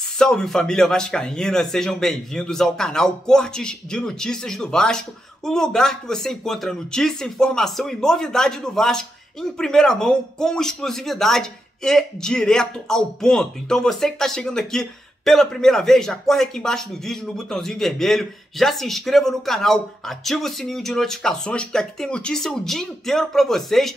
Salve família Vascaína, sejam bem-vindos ao canal Cortes de Notícias do Vasco, o lugar que você encontra notícia, informação e novidade do Vasco em primeira mão, com exclusividade e direto ao ponto. Então você que está chegando aqui pela primeira vez, já corre aqui embaixo do vídeo no botãozinho vermelho, já se inscreva no canal, ativa o sininho de notificações, porque aqui tem notícia o dia inteiro para vocês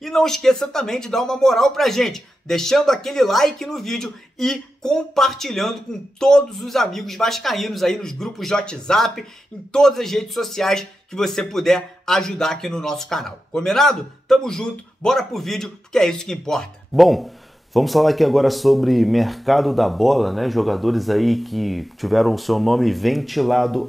e não esqueça também de dar uma moral pra gente, deixando aquele like no vídeo e compartilhando com todos os amigos vascaínos aí nos grupos de WhatsApp, em todas as redes sociais que você puder ajudar aqui no nosso canal. Combinado? Tamo junto, bora pro vídeo, porque é isso que importa. Bom, Vamos falar aqui agora sobre mercado da bola, né? Jogadores aí que tiveram o seu nome ventilado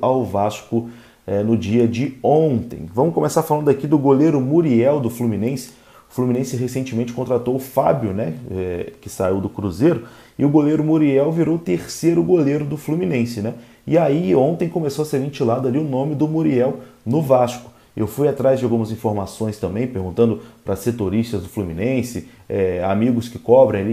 ao Vasco é, no dia de ontem. Vamos começar falando aqui do goleiro Muriel do Fluminense. O Fluminense recentemente contratou o Fábio, né? É, que saiu do Cruzeiro, e o goleiro Muriel virou o terceiro goleiro do Fluminense, né? E aí ontem começou a ser ventilado ali o nome do Muriel no Vasco. Eu fui atrás de algumas informações também, perguntando para setoristas do Fluminense, é, amigos que cobrem ali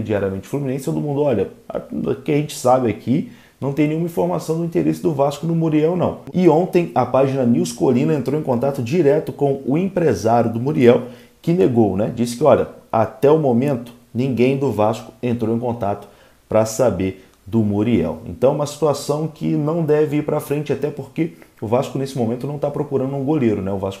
diariamente o Fluminense, todo mundo, olha, o que a gente sabe aqui, não tem nenhuma informação do interesse do Vasco no Muriel, não. E ontem a página News Colina entrou em contato direto com o empresário do Muriel, que negou, né? Disse que, olha, até o momento ninguém do Vasco entrou em contato para saber do Muriel. Então, uma situação que não deve ir para frente, até porque o Vasco nesse momento não está procurando um goleiro, né? O Vasco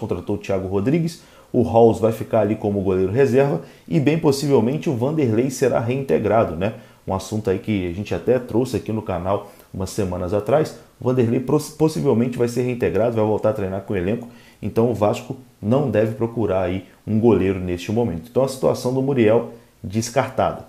contratou o Thiago Rodrigues, o Halls vai ficar ali como goleiro reserva e bem possivelmente o Vanderlei será reintegrado, né? Um assunto aí que a gente até trouxe aqui no canal umas semanas atrás. Vanderlei possivelmente vai ser reintegrado, vai voltar a treinar com o elenco. Então o Vasco não deve procurar aí um goleiro neste momento. Então a situação do Muriel descartada.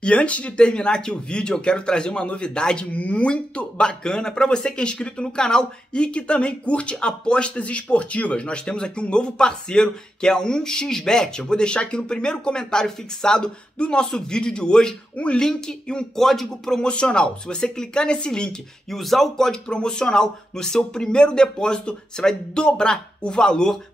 E antes de terminar aqui o vídeo, eu quero trazer uma novidade muito bacana para você que é inscrito no canal e que também curte apostas esportivas. Nós temos aqui um novo parceiro que é a 1xBet. Eu vou deixar aqui no primeiro comentário fixado do nosso vídeo de hoje um link e um código promocional. Se você clicar nesse link e usar o código promocional no seu primeiro depósito, você vai dobrar o valor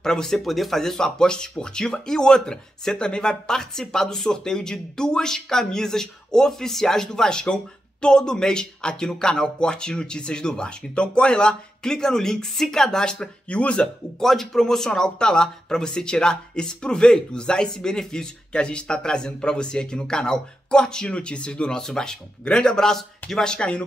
para você poder fazer sua aposta esportiva e outra, você também vai participar do sorteio de duas camisas oficiais do Vascão todo mês aqui no canal Corte de Notícias do Vasco. Então corre lá, clica no link, se cadastra e usa o código promocional que está lá para você tirar esse proveito, usar esse benefício que a gente está trazendo para você aqui no canal Corte de Notícias do nosso Vascão. Grande abraço de Vascaíno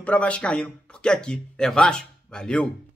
para Vascaíno, porque aqui é Vasco. Valeu!